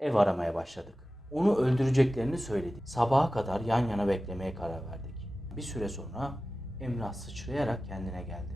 ev aramaya başladık. Onu öldüreceklerini söyledi. Sabaha kadar yan yana beklemeye karar verdik. Bir süre sonra Emrah sıçrayarak kendine geldi.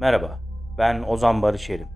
Merhaba, ben Ozan Barışerim.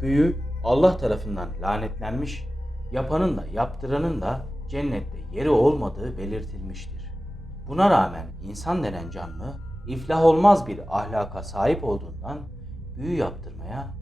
Büyü Allah tarafından lanetlenmiş, yapanın da yaptıranın da cennette yeri olmadığı belirtilmiştir. Buna rağmen insan denen canlı iflah olmaz bir ahlaka sahip olduğundan büyü yaptırmaya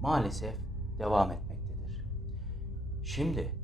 maalesef devam etmektedir. Şimdi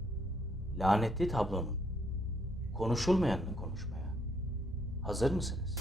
lanetli tablonun konuşulmayanını konuşmaya hazır mısınız?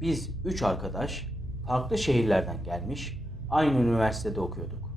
Biz üç arkadaş farklı şehirlerden gelmiş, aynı üniversitede okuyorduk.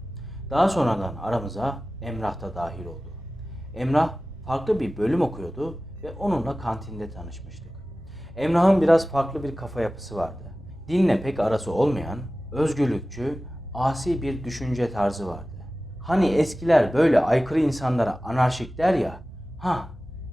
Daha sonradan aramıza Emrah da dahil oldu. Emrah farklı bir bölüm okuyordu ve onunla kantinde tanışmıştık. Emrah'ın biraz farklı bir kafa yapısı vardı. Dinle pek arası olmayan, özgürlükçü, asi bir düşünce tarzı vardı. Hani eskiler böyle aykırı insanlara anarşik der ya, ha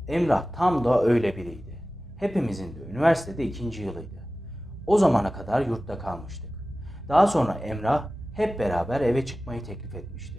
Emrah tam da öyle biriydi. Hepimizin de üniversitede ikinci yılıydı. O zamana kadar yurtta kalmıştık. Daha sonra Emrah hep beraber eve çıkmayı teklif etmişti.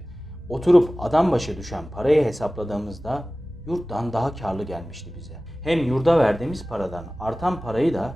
Oturup adam başı düşen parayı hesapladığımızda yurttan daha karlı gelmişti bize. Hem yurda verdiğimiz paradan artan parayı da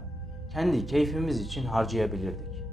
kendi keyfimiz için harcayabilirdik.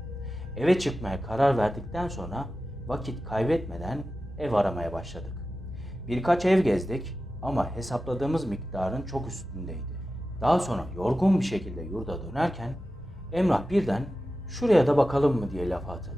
Eve çıkmaya karar verdikten sonra vakit kaybetmeden ev aramaya başladık. Birkaç ev gezdik ama hesapladığımız miktarın çok üstündeydi. Daha sonra yorgun bir şekilde yurda dönerken Emrah birden şuraya da bakalım mı diye laf atıldı.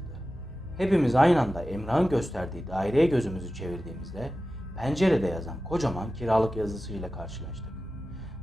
Hepimiz aynı anda Emrah'ın gösterdiği daireye gözümüzü çevirdiğimizde pencerede yazan kocaman kiralık yazısıyla karşılaştık.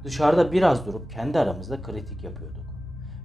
Dışarıda biraz durup kendi aramızda kritik yapıyorduk.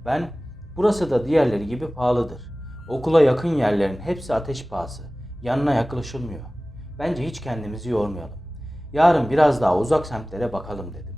Ben burası da diğerleri gibi pahalıdır. Okula yakın yerlerin hepsi ateş pahası. Yanına yaklaşılmıyor. Bence hiç kendimizi yormayalım. Yarın biraz daha uzak semtlere bakalım dedim.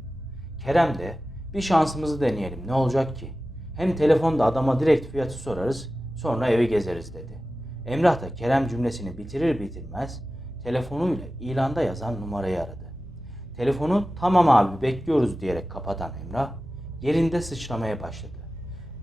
Kerem de bir şansımızı deneyelim ne olacak ki? Hem telefonda adama direkt fiyatı sorarız sonra evi gezeriz dedi. Emrah da Kerem cümlesini bitirir bitirmez telefonuyla ilanda yazan numarayı aradı. Telefonu tamam abi bekliyoruz diyerek kapatan Emrah yerinde sıçramaya başladı.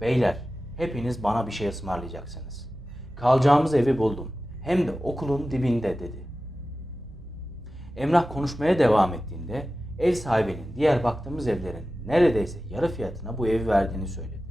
Beyler hepiniz bana bir şey ısmarlayacaksınız. Kalacağımız evi buldum. Hem de okulun dibinde dedi. Emrah konuşmaya devam ettiğinde ev sahibinin diğer baktığımız evlerin neredeyse yarı fiyatına bu evi verdiğini söyledi.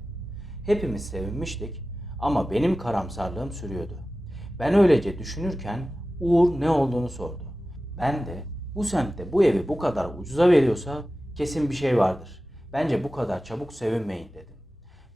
Hepimiz sevinmiştik ama benim karamsarlığım sürüyordu. Ben öylece düşünürken Uğur ne olduğunu sordu. Ben de bu semtte bu evi bu kadar ucuza veriyorsa kesin bir şey vardır. Bence bu kadar çabuk sevinmeyin dedim.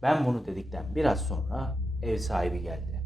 Ben bunu dedikten biraz sonra ev sahibi geldi.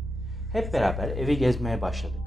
Hep beraber evi gezmeye başladık.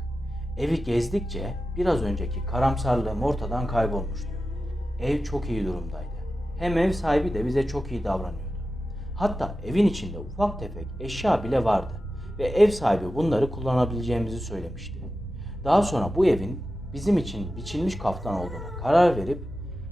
Evi gezdikçe biraz önceki karamsarlığım ortadan kaybolmuştu. Ev çok iyi durumdaydı. Hem ev sahibi de bize çok iyi davranıyordu. Hatta evin içinde ufak tefek eşya bile vardı ve ev sahibi bunları kullanabileceğimizi söylemişti. Daha sonra bu evin bizim için biçilmiş kaftan olduğuna karar verip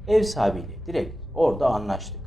ev sahibiyle direkt orada anlaştık.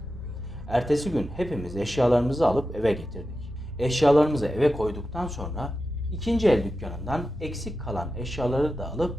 Ertesi gün hepimiz eşyalarımızı alıp eve getirdik. Eşyalarımızı eve koyduktan sonra ikinci el dükkanından eksik kalan eşyaları da alıp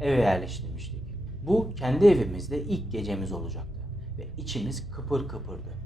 eve yerleştirmiştik. Bu kendi evimizde ilk gecemiz olacaktı ve içimiz kıpır kıpırdı.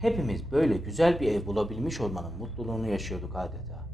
Hepimiz böyle güzel bir ev bulabilmiş olmanın mutluluğunu yaşıyorduk adeta.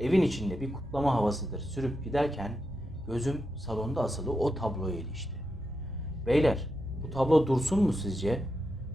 Evin içinde bir kutlama havasıdır sürüp giderken gözüm salonda asılı o tabloya ilişti. Beyler bu tablo dursun mu sizce?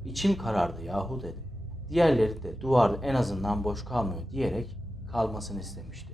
İçim karardı yahu dedim. Diğerleri de duvar en azından boş kalmıyor diyerek kalmasını istemişti.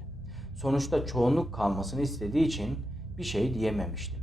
Sonuçta çoğunluk kalmasını istediği için bir şey diyememiştim.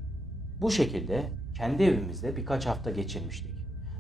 Bu şekilde kendi evimizde birkaç hafta geçirmiştik.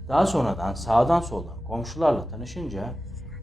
Daha sonradan sağdan soldan komşularla tanışınca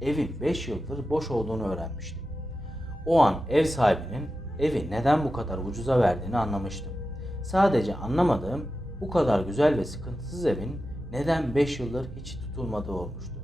evin 5 yıldır boş olduğunu öğrenmiştim. O an ev sahibinin evi neden bu kadar ucuza verdiğini anlamıştım. Sadece anlamadığım bu kadar güzel ve sıkıntısız evin neden 5 yıldır hiç tutulmadığı olmuştu.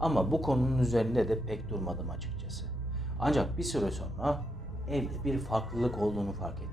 Ama bu konunun üzerinde de pek durmadım açıkçası. Ancak bir süre sonra evde bir farklılık olduğunu fark ettim.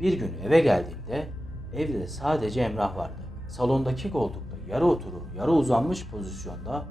Bir gün eve geldiğimde evde sadece Emrah vardı. Salondaki koltukta yarı oturur, yarı uzanmış pozisyonda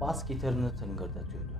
bas gitarını tıngırdatıyordu.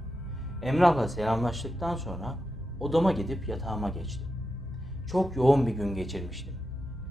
Emrah'la selamlaştıktan sonra odama gidip yatağıma geçtim. Çok yoğun bir gün geçirmiştim.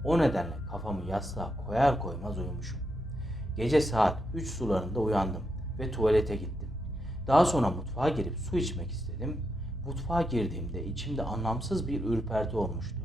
O nedenle kafamı yastığa koyar koymaz uyumuşum. Gece saat 3 sularında uyandım ve tuvalete gittim. Daha sonra mutfağa girip su içmek istedim Mutfağa girdiğimde içimde anlamsız bir ürperti olmuştu.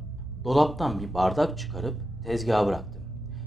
Dolaptan bir bardak çıkarıp tezgaha bıraktım.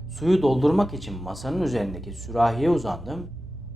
Suyu doldurmak için masanın üzerindeki sürahiye uzandım.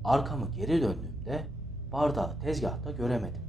Arkamı geri döndüğümde bardağı tezgahta göremedim.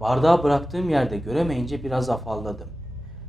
Bardağı bıraktığım yerde göremeyince biraz afalladım.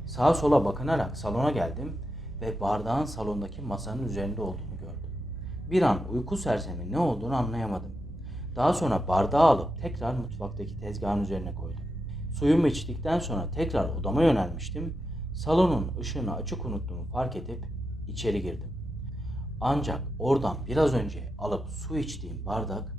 Sağa sola bakınarak salona geldim ve bardağın salondaki masanın üzerinde olduğunu gördüm. Bir an uyku sersemi ne olduğunu anlayamadım. Daha sonra bardağı alıp tekrar mutfaktaki tezgahın üzerine koydum. Suyumu içtikten sonra tekrar odama yönelmiştim. Salonun ışığını açık unuttuğumu fark edip içeri girdim. Ancak oradan biraz önce alıp su içtiğim bardak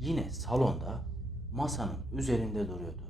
yine salonda masanın üzerinde duruyordu.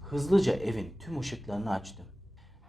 Hızlıca evin tüm ışıklarını açtım.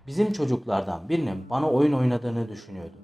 Bizim çocuklardan birinin bana oyun oynadığını düşünüyordum.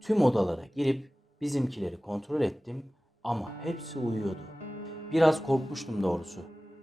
Tüm odalara girip bizimkileri kontrol ettim ama hepsi uyuyordu. Biraz korkmuştum doğrusu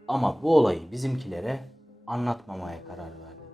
ama bu olayı bizimkilere anlatmamaya karar verdim.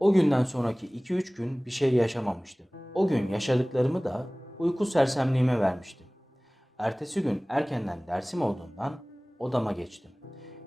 O günden sonraki 2-3 gün bir şey yaşamamıştım. O gün yaşadıklarımı da uyku sersemliğime vermiştim. Ertesi gün erkenden dersim olduğundan odama geçtim.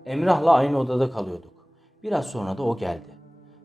Emrah'la aynı odada kalıyorduk. Biraz sonra da o geldi.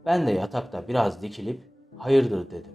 Ben de yatakta biraz dikilip hayırdır dedim.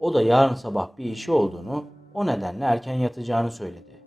O da yarın sabah bir işi olduğunu, o nedenle erken yatacağını söyledi.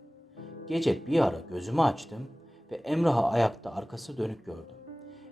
Gece bir ara gözümü açtım ve Emrah'ı ayakta arkası dönük gördüm.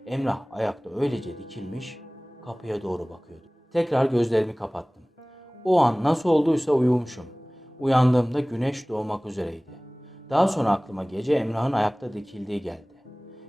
Emrah ayakta öylece dikilmiş, kapıya doğru bakıyordu. Tekrar gözlerimi kapattım. O an nasıl olduysa uyumuşum. Uyandığımda güneş doğmak üzereydi. Daha sonra aklıma gece Emrah'ın ayakta dikildiği geldi.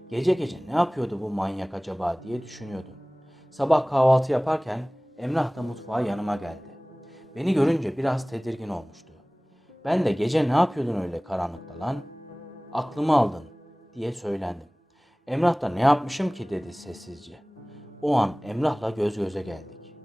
Gece gece ne yapıyordu bu manyak acaba diye düşünüyordum. Sabah kahvaltı yaparken Emrah da mutfağa yanıma geldi. Beni görünce biraz tedirgin olmuştu. Ben de gece ne yapıyordun öyle karanlıkta lan? Aklımı aldın diye söylendim. Emrah da ne yapmışım ki dedi sessizce. O an Emrah'la göz göze geldik.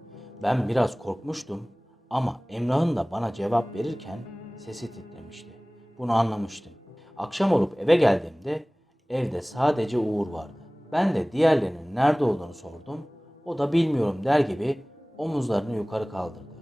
Ben biraz korkmuştum ama Emrah'ın da bana cevap verirken sesi titremişti. Bunu anlamıştım. Akşam olup eve geldiğimde evde sadece Uğur vardı. Ben de diğerlerinin nerede olduğunu sordum. O da bilmiyorum der gibi omuzlarını yukarı kaldırdı.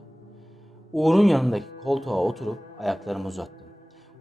Uğur'un yanındaki koltuğa oturup ayaklarımı uzattım.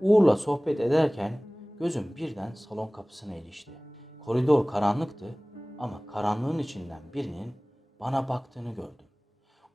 Uğur'la sohbet ederken gözüm birden salon kapısına ilişti. Koridor karanlıktı ama karanlığın içinden birinin bana baktığını gördüm.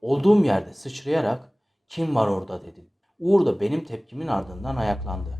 Olduğum yerde sıçrayarak kim var orada dedim. Uğur da benim tepkimin ardından ayaklandı.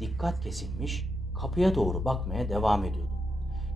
Dikkat kesilmiş kapıya doğru bakmaya devam ediyordu.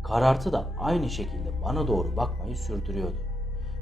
Karartı da aynı şekilde bana doğru bakmayı sürdürüyordu.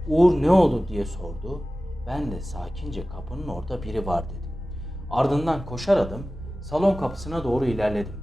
Uğur ne oldu diye sordu. Ben de sakince kapının orada biri var dedim. Ardından koşar adım salon kapısına doğru ilerledim.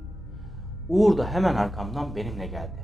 Uğur da hemen arkamdan benimle geldi.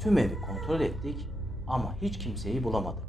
Tüm evi kontrol ettik ama hiç kimseyi bulamadık.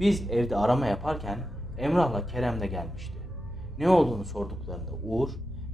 Biz evde arama yaparken Emrah'la Kerem de gelmişti. Ne olduğunu sorduklarında Uğur,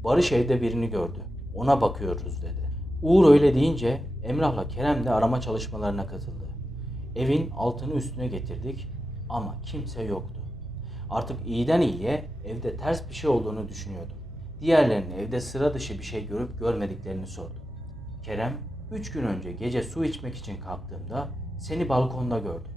Barış evde birini gördü. Ona bakıyoruz dedi. Uğur öyle deyince Emrah'la Kerem de arama çalışmalarına katıldı. Evin altını üstüne getirdik ama kimse yoktu. Artık iyiden iyiye evde ters bir şey olduğunu düşünüyordum. Diğerlerinin evde sıra dışı bir şey görüp görmediklerini sordum. Kerem, üç gün önce gece su içmek için kalktığımda seni balkonda gördüm.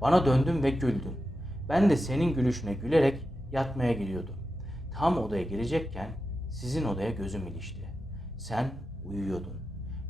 Bana döndün ve güldün. Ben de senin gülüşüne gülerek yatmaya gidiyordum. Tam odaya girecekken sizin odaya gözüm ilişti. Sen uyuyordun.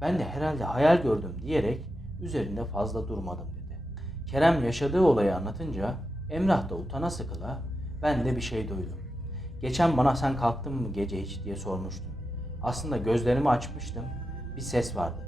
Ben de herhalde hayal gördüm diyerek üzerinde fazla durmadım dedi. Kerem yaşadığı olayı anlatınca Emrah da utana sıkıla ben de bir şey duydum. Geçen bana sen kalktın mı gece hiç diye sormuştun. Aslında gözlerimi açmıştım. Bir ses vardı.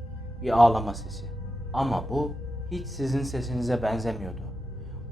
Bir ağlama sesi. Ama bu hiç sizin sesinize benzemiyordu.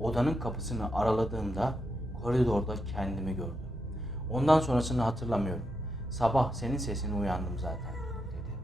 Odanın kapısını araladığımda koridorda kendimi gördüm. Ondan sonrasını hatırlamıyorum. Sabah senin sesine uyandım zaten dedi.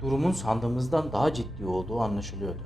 Durumun sandığımızdan daha ciddi olduğu anlaşılıyordu.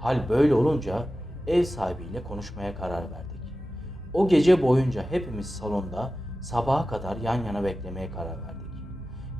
Hal böyle olunca ev sahibiyle konuşmaya karar verdik. O gece boyunca hepimiz salonda sabaha kadar yan yana beklemeye karar verdik.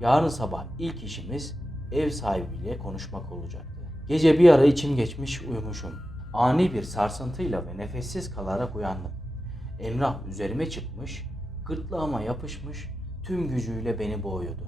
Yarın sabah ilk işimiz ev sahibiyle konuşmak olacaktı. Gece bir ara içim geçmiş uyumuşum. Ani bir sarsıntıyla ve nefessiz kalarak uyandım. Emrah üzerime çıkmış, gırtlağıma yapışmış, tüm gücüyle beni boğuyordu.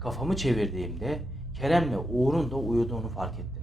Kafamı çevirdiğimde Kerem'le Uğur'un da uyuduğunu fark ettim.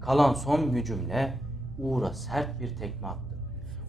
Kalan son gücümle Uğur'a sert bir tekme attım.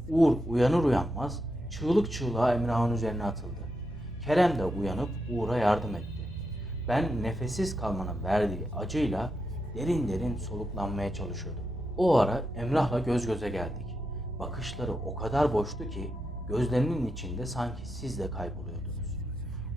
Uğur uyanır uyanmaz çığlık çığlığa Emrah'ın üzerine atıldı. Kerem de uyanıp Uğur'a yardım etti. Ben nefessiz kalmanın verdiği acıyla derin derin soluklanmaya çalışıyordum. O ara Emrah'la göz göze geldik. Bakışları o kadar boştu ki gözlerinin içinde sanki siz de kayboluyordunuz.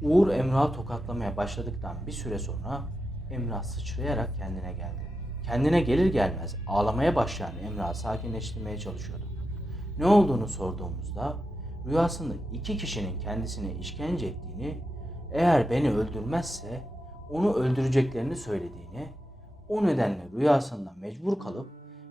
Uğur Emrah'ı tokatlamaya başladıktan bir süre sonra Emrah sıçrayarak kendine geldi. Kendine gelir gelmez ağlamaya başlayan Emrah'ı sakinleştirmeye çalışıyorduk. Ne olduğunu sorduğumuzda rüyasında iki kişinin kendisine işkence ettiğini, eğer beni öldürmezse onu öldüreceklerini söylediğini, o nedenle rüyasında mecbur kalıp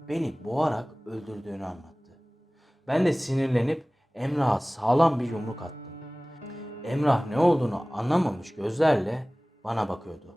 beni boğarak öldürdüğünü anlattı. Ben de sinirlenip Emrah'a sağlam bir yumruk attım. Emrah ne olduğunu anlamamış gözlerle bana bakıyordu.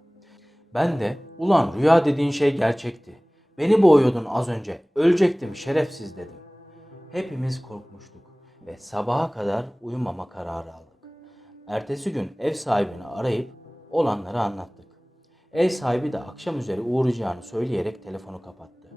Ben de ulan rüya dediğin şey gerçekti. Beni boğuyordun az önce. Ölecektim şerefsiz dedim. Hepimiz korkmuştuk ve sabaha kadar uyumama kararı aldık. Ertesi gün ev sahibini arayıp olanları anlattık. Ev sahibi de akşam üzeri uğrayacağını söyleyerek telefonu kapattı.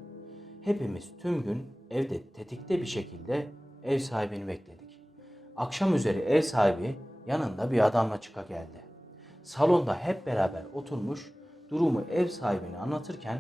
Hepimiz tüm gün evde tetikte bir şekilde ev sahibini bekledik. Akşam üzeri ev sahibi yanında bir adamla çıka geldi. Salonda hep beraber oturmuş durumu ev sahibine anlatırken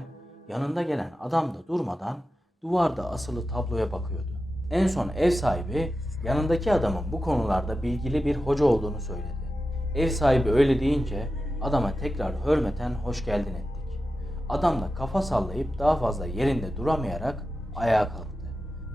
yanında gelen adam da durmadan duvarda asılı tabloya bakıyordu. En son ev sahibi yanındaki adamın bu konularda bilgili bir hoca olduğunu söyledi. Ev sahibi öyle deyince adama tekrar hürmeten hoş geldin ettik. Adam da kafa sallayıp daha fazla yerinde duramayarak ayağa kalktı.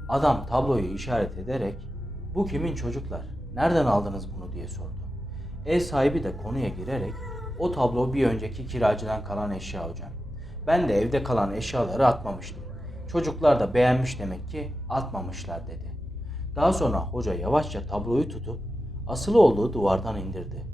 Adam tabloyu işaret ederek bu kimin çocuklar? Nereden aldınız bunu diye sordu. Ev sahibi de konuya girerek o tablo bir önceki kiracıdan kalan eşya hocam. Ben de evde kalan eşyaları atmamıştım. Çocuklar da beğenmiş demek ki atmamışlar dedi. Daha sonra hoca yavaşça tabloyu tutup asılı olduğu duvardan indirdi.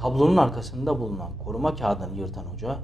Tablonun arkasında bulunan koruma kağıdını yırtan hoca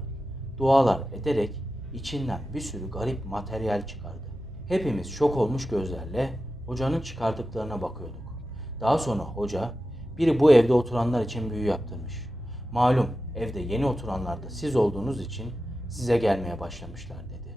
dualar ederek içinden bir sürü garip materyal çıkardı. Hepimiz şok olmuş gözlerle hocanın çıkardıklarına bakıyorduk. Daha sonra hoca biri bu evde oturanlar için büyü yaptırmış. Malum evde yeni oturanlar da siz olduğunuz için size gelmeye başlamışlar dedi.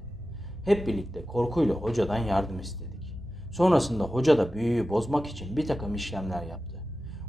Hep birlikte korkuyla hocadan yardım istedik. Sonrasında hoca da büyüyü bozmak için bir takım işlemler yaptı.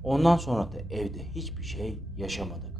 Ondan sonra da evde hiçbir şey yaşamadık.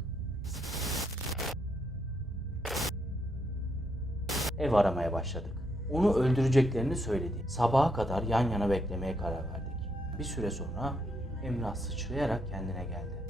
Ev aramaya başladık. Onu öldüreceklerini söyledi. Sabaha kadar yan yana beklemeye karar verdik. Bir süre sonra Emrah sıçrayarak kendine geldi.